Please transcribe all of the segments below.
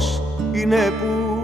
φως είναι που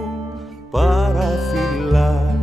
παραφυλά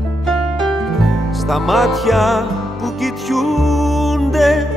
στα μάτια που κοιτιούνται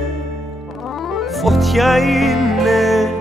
φωτιά είναι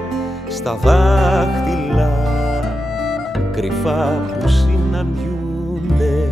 στα δάχτυλα. Κρυφά που συναντιούνται.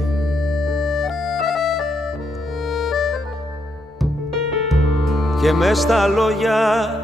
Και μες στα λόγια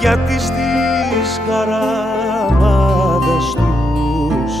γιατί στις χαραμάδες τους.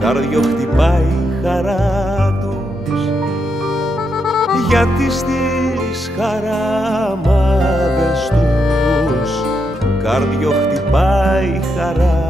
Κάρδιο χτυπάει η χαρά τους. Γιατί στις χαραμάδες τους. Κάρδιο χτυπάει η χαρά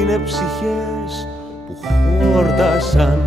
είναι ψυχές που χόρτασαν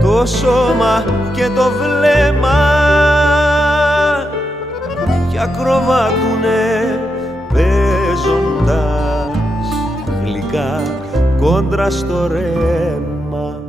το σώμα και το βλέμμα. Και ακροβατούνε παίζοντας γλυκά κόντρα στο ρέμα.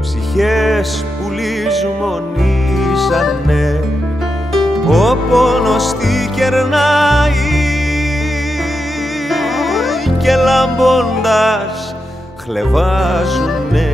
Ψυχές που λησμονήσανε ο πόνος τι κερνάει και λαμπώντας χλεβάζουνε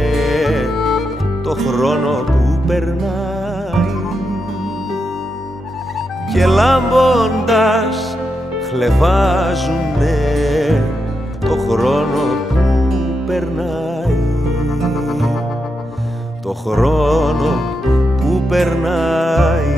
το χρόνο που περνάει. Και λαμπώντας χλεβάζουνε το χρόνο που περνάει. Το χρόνο που περνάει